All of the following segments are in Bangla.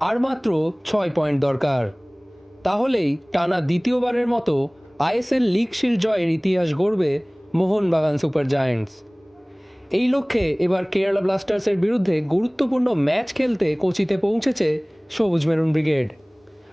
আর মাত্র ছয় পয়েন্ট দরকার। তাহলেই টানা দ্বিতীয়বারের মতো আইএসএল লিগ শিল্ড জয়ের ইতিহাস গড়বে মোহনবাগান সুপার জায়ান্টস। এই লক্ষ্যে এবার কেরালা ব্লাস্টার্সের বিরুদ্ধে গুরুত্বপূর্ণ ম্যাচ খেলতে কোচিতে পৌঁছেছে সবুজ মেরুন ব্রিগেড।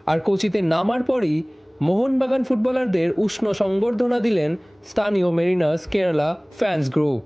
আর কোচিতে নামার পরই মোহনবাগান ফুটবলারদের উষ্ণ সংবর্ধনা দিলেন স্থানীয় mariners Kerala fans group.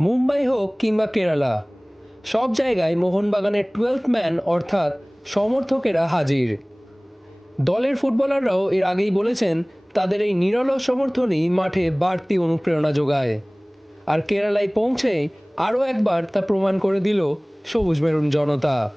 Mumbai হোক কিংবা কেরালা সব জায়গায় মোহনবাগানের টুয়েলথ ম্যান অর্থাৎ সমর্থকেরা হাজির। দলের ফুটবলাররাও এর আগেই বলেছেন, তাদের এই নিরলস সমর্থনই মাঠে বাড়তি অনুপ্রেরণা যোগায়। আর কেরালায় পৌঁছেই আরও একবার তা প্রমাণ করে দিল সবুজ মেরুন জনতা।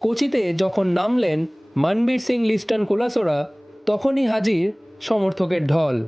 কোচিতে যখন নামলেন মনবীর সিং লিস্টন কোলাসোরা, তখনই হাজির সমর্থকের ঢল।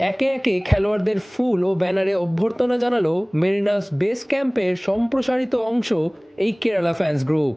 একে একে খেলোয়াড়দের ফুল ও ব্যানারে অভ্যর্থনা জানালো মেরিনাস বেস ক্যাম্পের সম্প্রসারিত অংশ এই কেরালা ফ্যান্স গ্রুপ।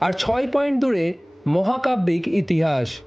আর ছয় পয়েন্ট দূরে মহাকাব্যিক ইতিহাস।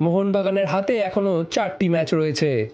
মোহনবাগানের হাতে এখনও চারটি ম্যাচ রয়েছে।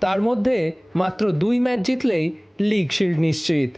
তার মধ্যে মাত্র দুই ম্যাচ জিতলেই লিগ শিল্ড নিশ্চিত।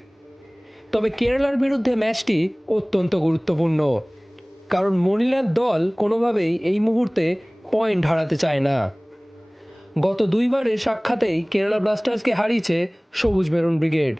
তবে কেরালার বিরুদ্ধে ম্যাচটি অত্যন্ত গুরুত্বপূর্ণ। কারণ মনিলার দল কোনোভাবেই এই মুহূর্তে পয়েন্ট হারাতে চায় না। গত দুইবারের সাক্ষাতেই কেরালা ব্লাস্টার্সকে হারিয়েছে সবুজ মেরুন ব্রিগেড।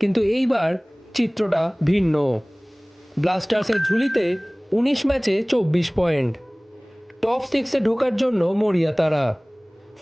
কিন্তু এইবার চিত্রটা ভিন্ন। ব্লাস্টার্সের ঝুলিতে উনিশ ম্যাচে চব্বিশ পয়েন্ট। টপ সিক্সে ঢোকার জন্য মরিয়া তারা।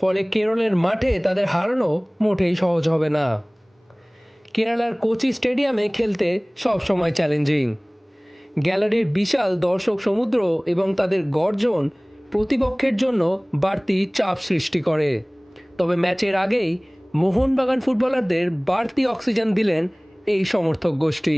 ফলে কেরলের মাঠে তাদের হারানো মোটেই সহজ হবে না। কেরালার কোচি স্টেডিয়ামে খেলতে সবসময় চ্যালেঞ্জিং। গ্যালারির বিশাল দর্শক সমুদ্র এবং তাদের গর্জন প্রতিপক্ষের জন্য বাড়তি চাপ সৃষ্টি করে। তবে ম্যাচের আগেই মোহনবাগান ফুটবলারদের বাড়তি অক্সিজেন দিলেন এই সমর্থক গোষ্ঠী।